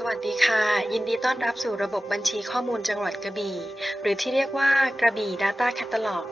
สวัสดีค่ะ ยินดีต้อนรับสู่ระบบบัญชีข้อมูลจังหวัดกระบี่ หรือที่เรียกว่ากระบี่ Data Catalog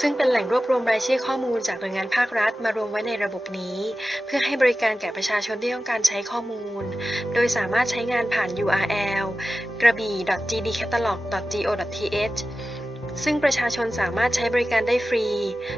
ซึ่งเป็นแหล่งรวบรวมรายชื่อข้อมูลจากหน่วยงานภาครัฐ มารวมไว้ในระบบนี้ เพื่อให้บริการแก่ประชาชนที่ต้องการใช้ข้อมูล โดยสามารถใช้งานผ่าน URL กระบี่ gdcatalog.go.th ซึ่งประชาชนสามารถใช้บริการได้ฟรี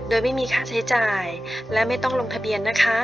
โดยไม่มีค่าใช้จ่าย และไม่ต้องลงทะเบียนนะคะ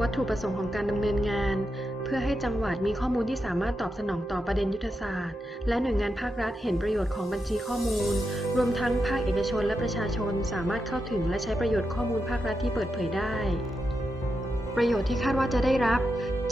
วัตถุประสงค์ของการดำเนินงาน เพื่อให้จังหวัดมีข้อมูลที่สามารถตอบสนองต่อประเด็นยุทธศาสตร์ และหน่วยงานภาครัฐเห็นประโยชน์ของบัญชีข้อมูล รวมทั้งภาคเอกชนและประชาชนสามารถเข้าถึงและใช้ประโยชน์ข้อมูลภาครัฐที่เปิดเผยได้ ประโยชน์ที่คาดว่าจะได้รับ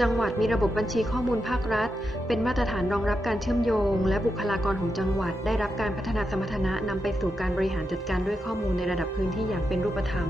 จังหวัดมีระบบบัญชีข้อมูลภาครัฐ เป็นมาตรฐานรองรับการเชื่อมโยง และบุคลากรของจังหวัด ได้รับการพัฒนาสมรรถนะนำไปสู่การบริหารจัดการด้วยข้อมูลในระดับพื้นที่อย่างเป็นรูปธรรม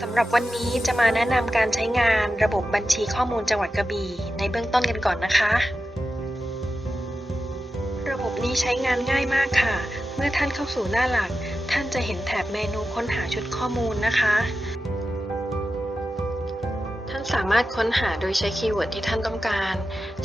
สำหรับวันนี้จะมาแนะนำการใช้งานระบบบัญชีข้อมูลจังหวัดกระบี่ในเบื้องต้นกันก่อนนะคะ ระบบนี้ใช้งานง่ายมากค่ะ เมื่อท่านเข้าสู่หน้าหลัก ท่านจะเห็นแถบเมนูค้นหาชุดข้อมูลนะคะ ท่านสามารถค้นหาโดยใช้คีย์เวิร์ดที่ท่านต้องการ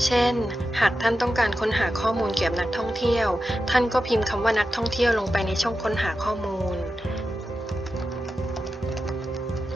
เช่น หากท่านต้องการค้นหาข้อมูลเกี่ยวกับนักท่องเที่ยว ท่านก็พิมพ์คำว่านักท่องเที่ยวลงไปในช่องค้นหาข้อมูล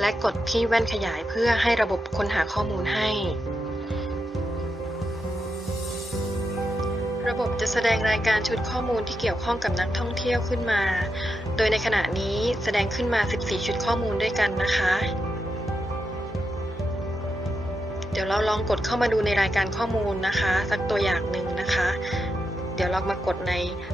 และกดที่แว่นขยายเพื่อให้ระบบค้นหาข้อมูลให้ ระบบจะแสดงรายการชุดข้อมูลที่เกี่ยวข้องกับนักท่องเที่ยวขึ้นมา โดยในขณะนี้แสดงขึ้นมา 14 ชุดข้อมูลด้วยกันนะคะ เดี๋ยวเราลองกดเข้ามาดูในรายการข้อมูลนะคะ สักตัวอย่างหนึ่งนะคะ เดี๋ยวเรามากดใน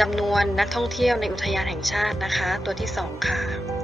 จำนวนนักท่องเที่ยวในอุทยานแห่งชาตินะคะ ตัวที่ 2 ค่ะ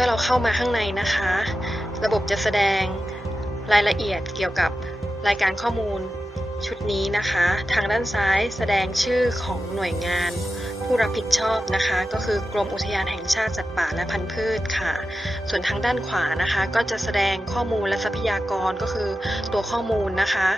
มื่อเราเข้ามาข้างในนะคะ ระบบจะแสดงรายละเอียดเกี่ยวกับรายการข้อมูลชุดนี้นะคะ ทางด้านซ้ายแสดงชื่อของหน่วยงาน ผู้รับผิดชอบนะคะ ก็คือกรมอุทยานแห่งชาติสัตว์ป่าและพันธุ์พืชค่ะ ส่วนทางด้านขวานะคะ ก็จะแสดงข้อมูลและทรัพยากรก็คือตัวข้อมูลนะคะ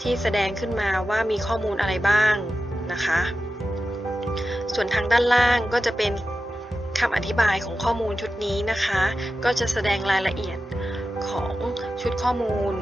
ที่แสดงขึ้นมาว่ามีข้อมูลอะไรบ้างนะคะ ส่วนทางด้านล่างก็จะเป็น คำอธิบายของข้อมูลชุดนี้นะคะ ก็จะแสดงรายละเอียดของชุดข้อมูล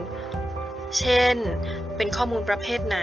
เช่น เป็นข้อมูลประเภทไหน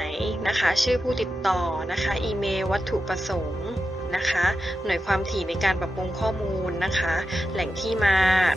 นะคะ ชื่อผู้ติดต่อนะคะ อีเมล วัตถุประสงค์นะคะ หน่วยความถี่ในการปรับปรุงข้อมูลนะคะ แหล่งที่มา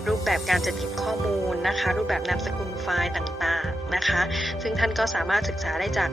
รูปแบบการจัดเก็บข้อมูลนะคะ รูปแบบนามสกุลไฟล์ต่างๆนะคะ ซึ่งท่านก็สามารถศึกษาได้จาก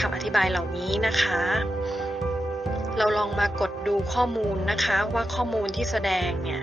คำอธิบายเหล่านี้นะคะ เราลองมากด ดูข้อมูลนะคะว่าข้อมูลที่แสดงเนี่ย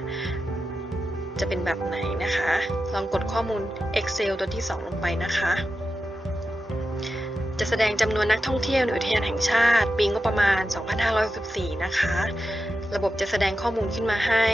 จะเป็นแบบไหนนะคะ ลองกดข้อมูล Excel ตัวที่ 2 ลงไปนะคะ จะแสดงจำนวนนักท่องเที่ยวในอุทยานแห่งชาติ ปีงบประมาณ 2564 นะคะ ระบบจะแสดงข้อมูลขึ้นมาให้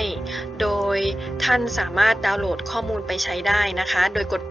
โดยท่านสามารถดาวน์โหลดข้อมูลไปใช้ได้นะคะ โดยกด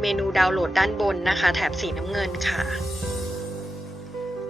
เมนูดาวน์โหลดด้านบนนะคะ แถบสีน้ำเงินค่ะ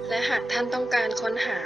และหากท่านต้องการค้นหา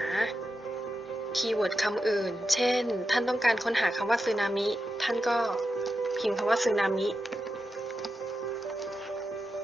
คีย์เวิร์ดคำอื่น เช่น ท่านต้องการค้นหาคำว่าซึนามิ ท่านก็พิมพ์คำว่าซึนามิ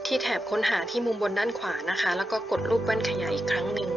ที่แถบค้นหาที่มุมบนด้านขวานะคะ แล้วก็กดรูปแว่นขยายอีกครั้งหนึ่ง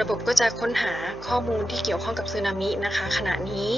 ระบบก็จะค้นหาข้อมูลที่เกี่ยวข้องกับซึนามินะคะ ขณะนี้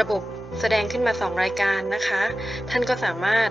ระบบแสดงขึ้นมา 2 รายการนะคะ ท่านก็สามารถ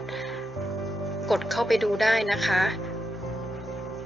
กดเข้าไปดูได้นะคะ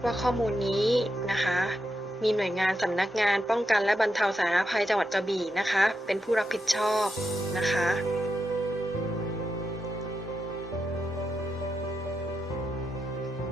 ว่าข้อมูลนี้นะคะ มีหน่วยงานสำนักงานป้องกันและบรรเทาสาธารณภัยจังหวัดกระบี่นะคะ เป็นผู้รับผิดชอบนะคะ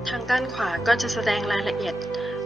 ทางด้านขวาก็จะแสดงรายละเอียด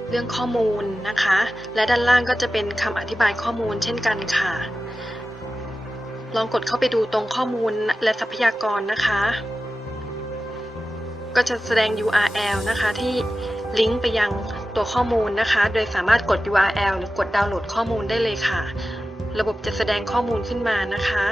เรื่องข้อมูลนะคะ และด้านล่างก็จะเป็นคำอธิบายข้อมูลเช่นกันค่ะ ลองกดเข้าไปดูตรงข้อมูลและทรัพยากรนะคะ ก็จะแสดง URL นะคะที่ลิงก์ไปยัง ตัวข้อมูลนะคะ โดยสามารถกด URL หรือกดดาวน์โหลดข้อมูลได้เลยค่ะ ระบบจะแสดงข้อมูลขึ้นมานะคะ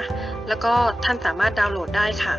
แล้วก็ท่านสามารถดาวน์โหลดได้ค่ะ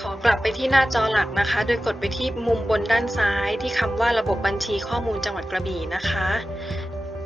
ขอกลับไปที่หน้าจอหลักนะคะ โดยกดไปที่มุมบนด้านซ้ายที่คำว่าระบบบัญชีข้อมูลจังหวัดกระบี่นะคะ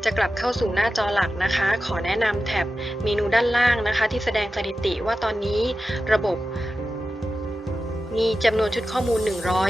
จะกลับเข้าสู่หน้าจอหลักนะคะ ขอแนะนำแท็บเมนูด้านล่างนะคะ ที่แสดงสถิติว่าตอนนี้ระบบมีจำนวนชุดข้อมูล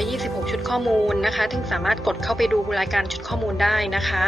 126 ชุดข้อมูลนะคะ ซึ่งสามารถกดเข้าไปดูรายการชุดข้อมูลได้นะคะ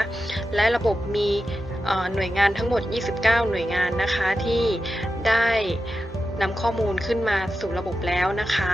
และระบบมีหน่วยงานทั้งหมด 29 หน่วยงานนะคะที่ได้นำข้อมูลขึ้นมาสู่ระบบแล้วนะคะ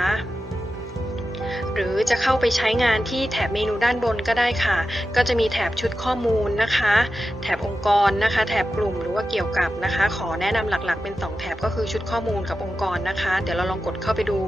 หรือจะเข้าไปใช้งานที่แถบเมนูด้านบนก็ได้ค่ะ ก็จะมีแถบชุดข้อมูลนะคะ แถบองค์กรนะคะ แถบกลุ่มหรือว่าเกี่ยวกับนะคะ ขอแนะนำหลักๆ เป็น 2 แถบก็คือชุดข้อมูลกับองค์กรนะคะ เดี๋ยวเราลองกดเข้าไปดู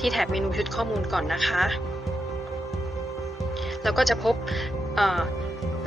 ที่แถบเมนูชุดข้อมูลก่อนนะคะแล้วก็จะพบ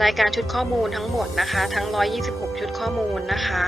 รายการชุดข้อมูลทั้งหมดนะคะ ทั้ง 126 ชุดข้อมูลนะคะ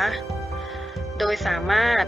โดยสามารถ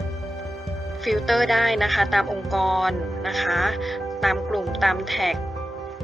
ฟิลเตอร์ได้นะคะ ตามองค์กรนะคะ ตามกลุ่มตามแท็ก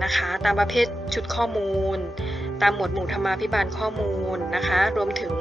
นะคะ ตามประเภทชุดข้อมูล ตามหมวดหมู่ธรรมาภิบาลข้อมูลนะคะ รวมถึง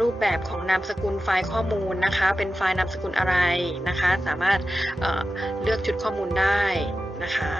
รูปแบบของนามสกุลไฟล์ข้อมูลนะคะ เป็นไฟล์นามสกุลอะไรนะคะ สามารถเเลือกชุดข้อมูลได้นะคะ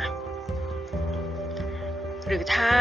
หรือถ้า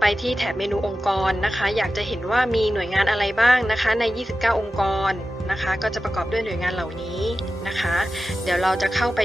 ไปที่แถบเมนูองค์กรนะคะ อยากจะเห็นว่ามีหน่วยงานอะไรบ้างนะคะ ใน 29 องค์กร นะคะ ก็จะประกอบด้วยหน่วยงานเหล่านี้นะคะ เดี๋ยวเราจะเข้าไป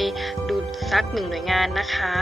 ดูสักหนึ่งหน่วยงานนะคะ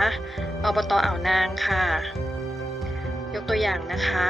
อบตอ่าวนางค่ะ ยกตัวอย่างนะคะ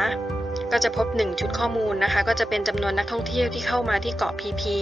ก็จะพบ 1 ชุดข้อมูลนะคะ ก็จะเป็นจำนวนนักท่องเที่ยวที่เข้ามาที่เกาะพีพี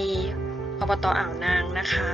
อบตอ่าวนางนะคะ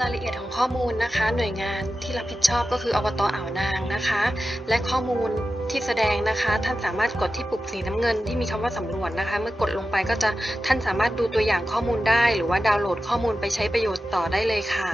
รายละเอียดของข้อมูลนะคะ หน่วยงานที่รับผิดชอบก็คืออบตอ่าวนางนะคะ และข้อมูล ที่แสดงนะคะ ท่านสามารถกดที่ปุ่มสีน้ำเงินที่มีคำว่าสำรวจนะคะ เมื่อกดลงไปก็จะท่านสามารถดูตัวอย่างข้อมูลได้ หรือว่าดาวน์โหลดข้อมูลไปใช้ประโยชน์ต่อได้เลยค่ะ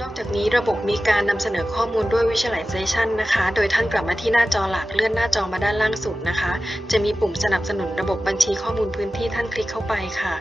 นอกจากนี้ระบบมีการนำเสนอข้อมูลด้วย Visualization นะคะ โดยท่านกลับมาที่หน้าจอหลักเลื่อนหน้าจอมาด้านล่างสุดนะคะ จะมีปุ่มสนับสนุนระบบบัญชีข้อมูลพื้นที่ท่านคลิกเข้าไปค่ะ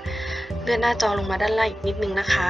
เลื่อนหน้าจอลงมาด้านล่างอีกนิดนึงนะคะ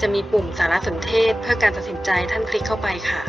จะมีปุ่มสารสนเทศ เพื่อการตัดสินใจท่านคลิกเข้าไปค่ะ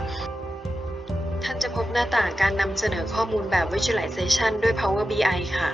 ท่านจะพบหน้าต่างการนำเสนอข้อมูลแบบ Visualization ด้วย Power BI ค่ะ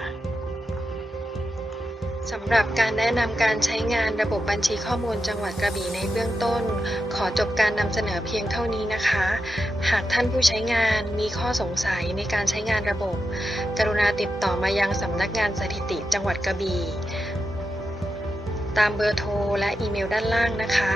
สำหรับการแนะนำการใช้งานระบบบัญชีข้อมูลจังหวัดกระบี่ในเบื้องต้น ขอจบการนำเสนอเพียงเท่านี้นะคะ หากท่านผู้ใช้งานมีข้อสงสัยในการใช้งานระบบ กรุณาติดต่อมายังสำนักงานสถิติจังหวัดกระบี่ ตามเบอร์โทรและอีเมลด้านล่างนะคะ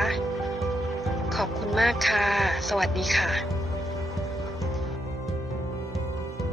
ขอบคุณมากค่ะ สวัสดีค่ะ